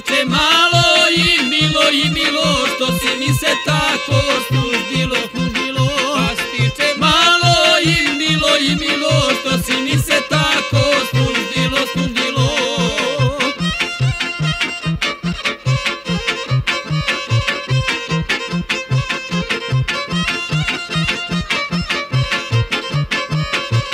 Pastirče malo i milo i milo, što si mi se tako služilo, služilo. Pastirče malo i milo i milo, što si mi se tako služilo, služilo.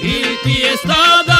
Ili ti je stada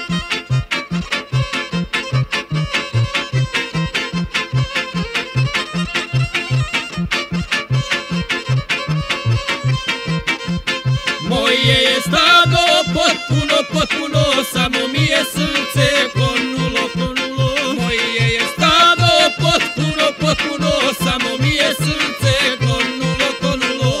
Moje je stado potpuno, potpuno, samo mi je srce klonulo, klonulo. Moje je stado potpuno, potpuno, samo mi je srce klonulo, klonulo.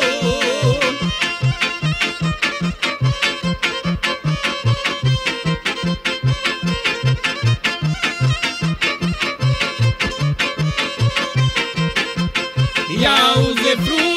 Ja uze frulu,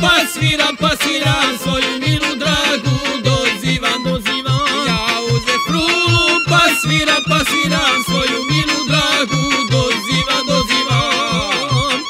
pa sviram, pa sviram, svoju milu dragu dozivam, dozivam. Ja uze frulu, pa sviram, pa sviram, svoju milu dragu dozivam, dozivam.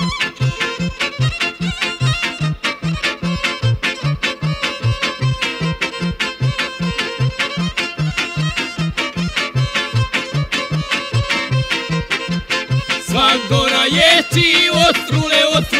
Svak gora ječi, ostrule, ostrule, mene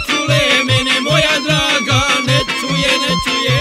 ostrule, mene moja draga ne čuje, ne čuje.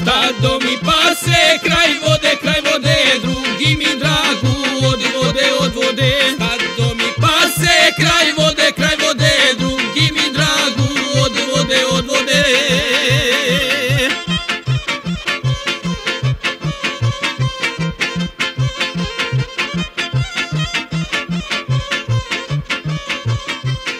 Stado mi pase kraj vode